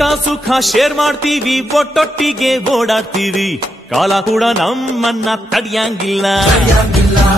ಕಷ್ಟ ಸುಖ ಶೇರ್ ಮಾಡ್ತೀವಿ ಒಟ್ಟೊಟ್ಟಿಗೆ ಓಡಾಡ್ತೀವಿ. ಕಾಲ ಕೂಡ ನಮ್ಮನ್ನ ತಡಿಯಂಗಿಲ್ಲ.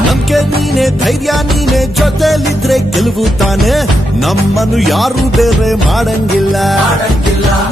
ನಮ್ಗೆ ನೀನೆ ಧೈರ್ಯ ನೀನೆ ಜೊತೆಲಿದ್ರೆ ಗೆಲುವು ತಾನೆ. ನಮ್ಮನ್ನು ಯಾರು ಬೇರೆ ಮಾಡಂಗಿಲ್ಲ.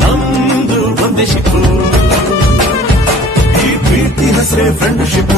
ನಮ್ದು ಒಂದೇ ಶಿಪ್ಪು ಈ ಪ್ರೀತಿ ಹೆಸರೇ ಫ್ರೆಂಡ್ಶಿಪ್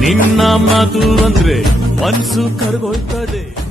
ನಿನ್ನ ಮಾತು ಅಂದ್ರೆ ಮನ್ಸು ಕರಗೋಯ್ತದೆ.